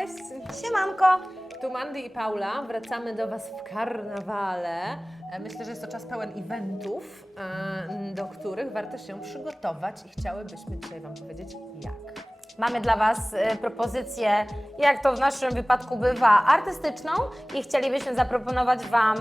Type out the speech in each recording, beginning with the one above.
Cześć! Siemanko! Tu Mandy i Paula. Wracamy do Was w karnawale. E, Myślę, że jest to czas pełen eventów, e, do których warto się przygotować i chciałybyśmy dzisiaj Wam powiedzieć jak. Mamy dla Was e, propozycję, jak to w naszym wypadku bywa, artystyczną i chcielibyśmy zaproponować Wam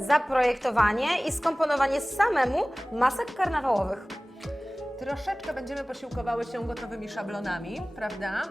zaprojektowanie i skomponowanie samemu masek karnawałowych. Troszeczkę będziemy posiłkowały się gotowymi szablonami, prawda?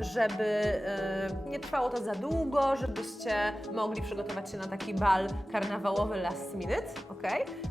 Żeby e, nie trwało to za długo, żebyście mogli przygotować się na taki bal karnawałowy last minute, ok?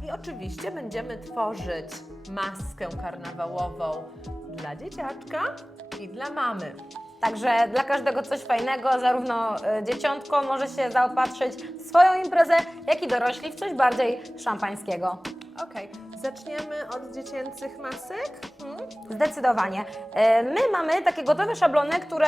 I oczywiście będziemy tworzyć maskę karnawałową dla dzieciaczka i dla mamy. Także dla każdego coś fajnego, zarówno e, dzieciątko może się zaopatrzyć w swoją imprezę, jak i dorośli w coś bardziej szampańskiego. Okej, zaczniemy od dziecięcych masek. Hmm? Zdecydowanie. E, My mamy takie gotowe szablony, które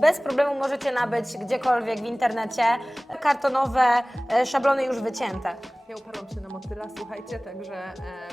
bez problemu możecie nabyć gdziekolwiek w internecie. Kartonowe e, szablony już wycięte. Ja uparłam się na motyla, słuchajcie, także e,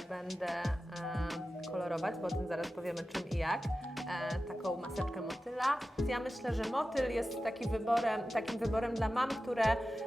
będę e, kolorować, bo o tym zaraz powiemy czym i jak. E, taką maseczkę motyla. Ja myślę, że motyl jest taki wyborem, takim wyborem dla mam, które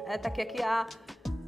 e, tak jak ja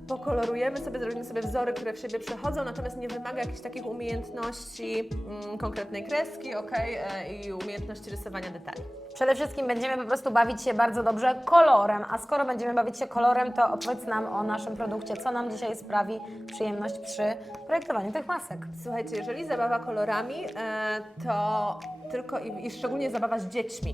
pokolorujemy sobie, zrobimy sobie wzory, które w siebie przechodzą, natomiast nie wymaga jakichś takich umiejętności mm, konkretnej kreski, ok, e, i umiejętności rysowania detali. Przede wszystkim będziemy po prostu bawić się bardzo dobrze kolorem, a skoro będziemy bawić się kolorem, to opowiedz nam o naszym produkcie, co nam dzisiaj sprawi przyjemność przy projektowaniu tych masek. Słuchajcie, jeżeli zabawa kolorami, e, to tylko i, szczególnie zabawa z dziećmi,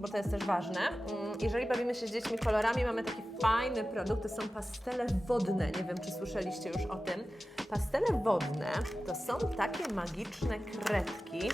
bo to jest też ważne. Mm, Jeżeli bawimy się z dziećmi kolorami, mamy taki fajny produkt, to są pastele wodne. Nie wiem, czy słyszeliście już o tym. Pastele wodne to są takie magiczne kredki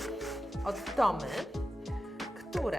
od Tomy, które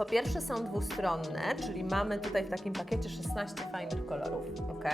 po pierwsze są dwustronne, czyli mamy tutaj w takim pakiecie 16 fajnych kolorów, ok?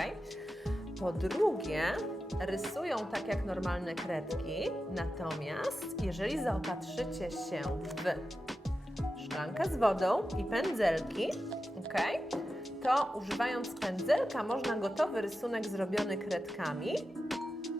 Po drugie, rysują tak jak normalne kredki, natomiast jeżeli zaopatrzycie się w szklankę z wodą i pędzelki, ok? To używając pędzelka można gotowy rysunek zrobiony kredkami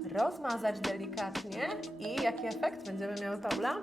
rozmazać delikatnie i jaki efekt będziemy miały, Paula?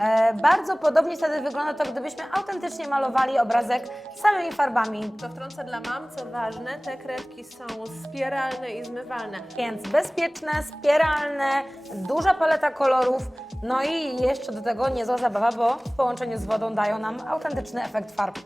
E, bardzo podobnie wtedy wygląda to, gdybyśmy autentycznie malowali obrazek samymi farbami. To wtrącę dla mam, co ważne, te kredki są spiralne i zmywalne. Więc bezpieczne, spiralne, duża paleta kolorów, no i jeszcze do tego niezła zabawa, bo w połączeniu z wodą dają nam autentyczny efekt farb.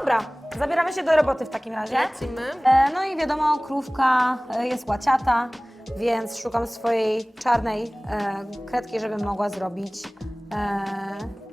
Dobra, zabieramy się do roboty w takim razie. Lecimy. E, No i wiadomo, krówka e, jest łaciata, więc szukam swojej czarnej e, kredki, żeby mogła zrobić e,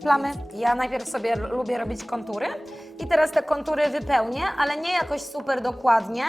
plamy. Ja najpierw sobie l- lubię robić kontury i teraz te kontury wypełnię, ale nie jakoś super dokładnie,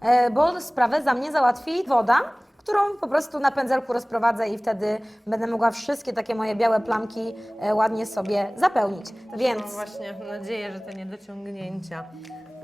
e, bo sprawę za mnie załatwi woda, którą po prostu na pędzelku rozprowadzę i wtedy będę mogła wszystkie takie moje białe plamki e, ładnie sobie zapełnić. Więc Mam właśnie nadzieję, że te niedociągnięcia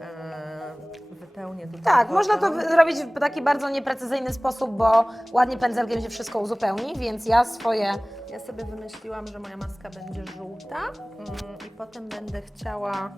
e, wypełnię tutaj. Tak, wodą. można to wy- zrobić w taki bardzo nieprecyzyjny sposób, bo ładnie pędzelkiem się wszystko uzupełni, więc ja swoje. Ja sobie wymyśliłam, że moja maska będzie żółta mm, i potem będę chciała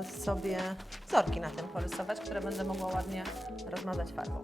e, sobie wzorki na tym porysować, które będę mogła ładnie rozmazać farbą.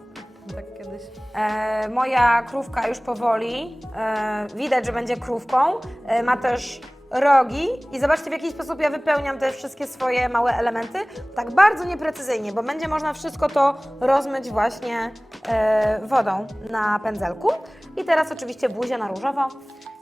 Tak kiedyś. E, moja krówka już powoli, e, widać, że będzie krówką, e, ma też rogi i zobaczcie w jaki sposób ja wypełniam te wszystkie swoje małe elementy, tak bardzo nieprecyzyjnie, bo będzie można wszystko to rozmyć właśnie e, wodą na pędzelku. I teraz oczywiście buzia na różowo.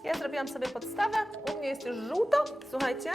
Ja zrobiłam sobie podstawę, u mnie jest już żółto, słuchajcie.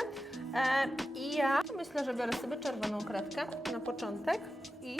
E, I ja myślę, że biorę sobie czerwoną kredkę na początek i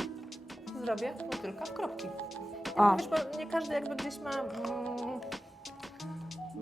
zrobię motylka w kropki. O. Wiesz, bo nie każdy jakby gdzieś ma mm,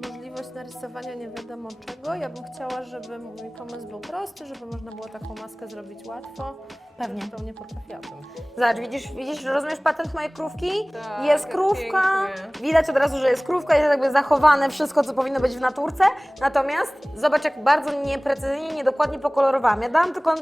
możliwość narysowania nie wiadomo czego. Ja bym chciała, żeby mój pomysł był prosty, żeby można było taką maskę zrobić łatwo. Pewnie. Zresztą nie potrafiłabym. Zobacz, widzisz, widzisz, rozumiesz patent mojej krówki? Tak, jest jak krówka, pięknie. widać od razu, że jest krówka, jest jakby zachowane wszystko, co powinno być w naturce. Natomiast zobacz, jak bardzo nieprecyzyjnie, niedokładnie pokolorowałam. Ja dałam tylko,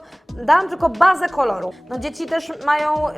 dałam tylko bazę koloru. No dzieci też mają y,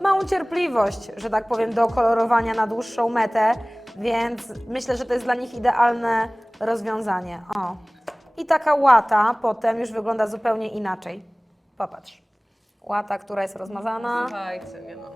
małą cierpliwość, że tak powiem, do kolorowania na dłuższą metę, więc myślę, że to jest dla nich idealne rozwiązanie. O. I taka łata potem już wygląda zupełnie inaczej. Popatrz. Łata, która jest rozmazana. Słuchajcie, nie no.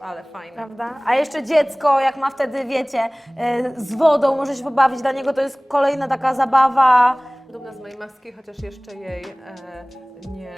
Ale fajne. Prawda? A jeszcze dziecko, jak ma wtedy, wiecie, e, z wodą, może się pobawić, dla niego to jest kolejna taka zabawa. Dumna z mojej maski, chociaż jeszcze jej e, nie e,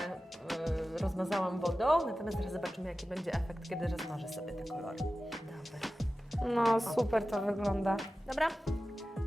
rozmazałam wodą. Natomiast zaraz zobaczymy, jaki będzie efekt, kiedy rozmarzę sobie te kolory. Dobra. No, super to wygląda. Dobra.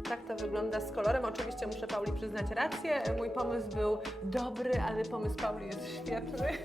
Tak to wygląda z kolorem. Oczywiście muszę Pauli przyznać rację. Mój pomysł był dobry, ale pomysł Pauli jest świetny.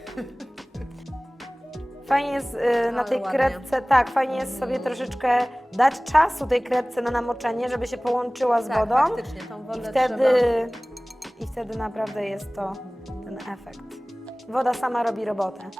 Fajnie jest y, na Ale tej ładnie. Mm. kredce, tak, fajnie jest sobie troszeczkę dać czasu tej kredce na namoczenie, żeby się połączyła z tak, wodą. faktycznie, tą I wodę wtedy, trzeba... I wtedy naprawdę jest to ten efekt. Woda sama robi robotę.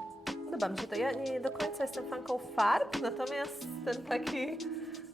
Podoba mi się to. Ja nie do końca jestem fanką farb, natomiast ten taki,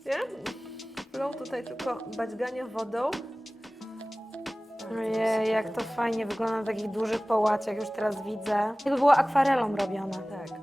nie? Flow tutaj tylko baćgania wodą. Ojej, jak to fajnie wygląda na takich dużych połaciach, już teraz widzę. Jakby było akwarelą robione. Tak.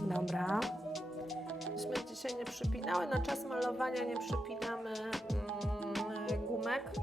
Dobra. Myśmy dzisiaj nie przypinały, na czas malowania nie przypinamy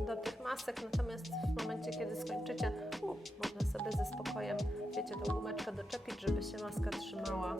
do tych masek, natomiast w momencie, kiedy skończycie, u, można sobie ze spokojem, wiecie, tą gumeczkę doczepić, żeby się maska trzymała.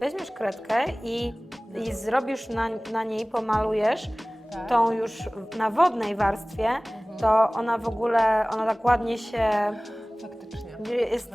Weźmiesz kredkę i, i zrobisz na, na niej, pomalujesz Tak. tą już na wodnej warstwie, to ona w ogóle, ona tak ładnie się, Faktycznie. jest,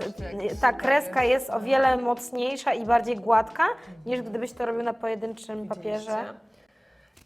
ta kreska jest. jest o wiele mocniejsza i bardziej gładka, niż gdybyś to robił na pojedynczym papierze.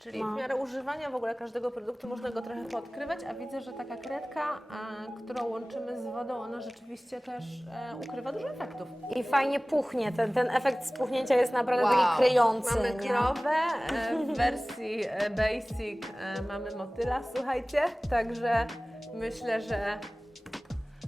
Czyli No. w miarę używania w ogóle każdego produktu można go trochę poodkrywać, a widzę, że taka kredka, a, którą łączymy z wodą, ona rzeczywiście też e, ukrywa dużo efektów. I fajnie puchnie, ten, ten efekt spuchnięcia jest naprawdę taki kryjący. Mamy krowę e, w wersji e, basic, e, mamy motyla, słuchajcie, także myślę, że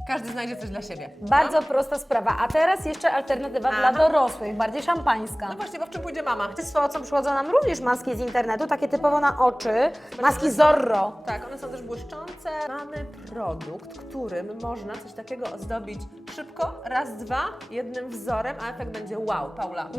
każdy znajdzie coś dla siebie. Bardzo prosta sprawa. A teraz jeszcze alternatywa Aha. dla dorosłych, bardziej szampańska. No właśnie, bo w czym pójdzie mama? Z pomocą przychodzą nam również maski z internetu, takie typowo na oczy, maski Zorro. Tak, one są też błyszczące. Mamy produkt, którym można coś takiego ozdobić szybko, raz, dwa, jednym wzorem, a efekt będzie wow. Paula,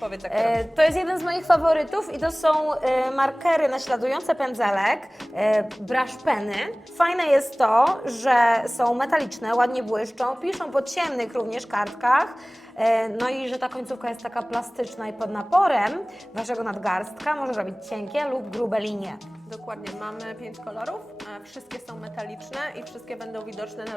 powiedz jak to E, robisz. to jest jeden z moich faworytów i to są e, markery naśladujące pędzelek, e, brush peny. Fajne jest to, że są metaliczne, ładnie błyszczą, piszą po ciemnych również kartkach. E, no i że ta końcówka jest taka plastyczna i pod naporem waszego nadgarstka może robić cienkie lub grube linie. Dokładnie, mamy pięć kolorów, wszystkie są metaliczne i wszystkie będą widoczne na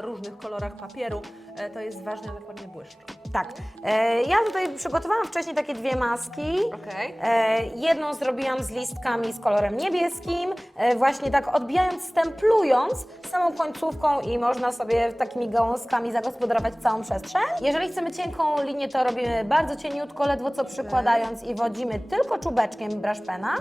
różnych kolorach papieru. E, To jest ważne, jak ładnie błyszczą. Tak, e, ja tutaj przygotowałam wcześniej takie dwie maski. Okej. E, jedną zrobiłam z listkami z kolorem niebieskim, e, właśnie tak odbijając, stemplując samą końcówką i można sobie takimi gałązkami zagospodarować całą przestrzeń. Jeżeli chcemy cienką linię, to robimy bardzo cieniutko, ledwo co przykładając i wodzimy tylko czubeczkiem brush pena,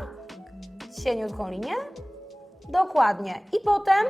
cieniutką linię, dokładnie. I potem,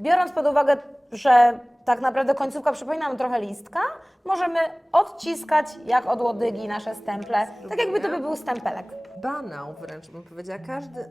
biorąc pod uwagę, że tak naprawdę końcówka przypomina nam trochę listka, możemy odciskać jak od łodygi nasze stemple, tak jakby to by był stempelek. Banał wręcz bym powiedziała, każdy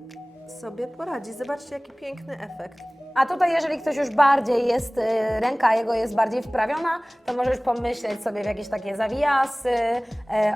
sobie poradzi. Zobaczcie, jaki piękny efekt. A tutaj, jeżeli ktoś już bardziej jest, y, ręka jego jest bardziej wprawiona, to możesz pomyśleć sobie w jakieś takie zawijasy, y,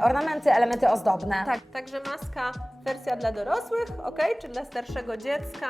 ornamenty, elementy ozdobne. Tak, także maska wersja dla dorosłych, ok, czy dla starszego dziecka.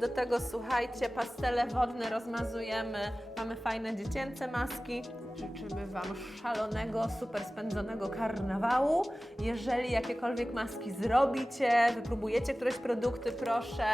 Do tego słuchajcie, pastele wodne rozmazujemy. Mamy fajne dziecięce maski. Życzymy Wam szalonego, super spędzonego karnawału. Jeżeli jakiekolwiek maski zrobicie, wypróbujecie któreś produkty, proszę,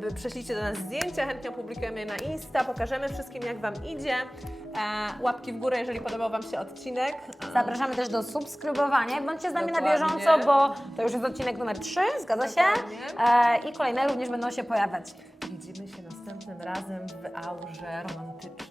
b- prześlijcie do nas zdjęcia, chętnie opublikujemy je na Insta, pokażemy wszystkim jak Wam idzie. E, łapki w górę, jeżeli podobał Wam się odcinek. Zapraszamy też do subskrybowania. Bądźcie z nami na Dokładnie. bieżąco, bo to już jest odcinek numer 3, zgadza się? Dokładnie. E, I kolejne również będą się pojawiać. Widzimy się następnym razem w aurze romantycznej.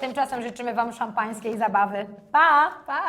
Tymczasem życzymy Wam szampańskiej zabawy. Pa! Pa!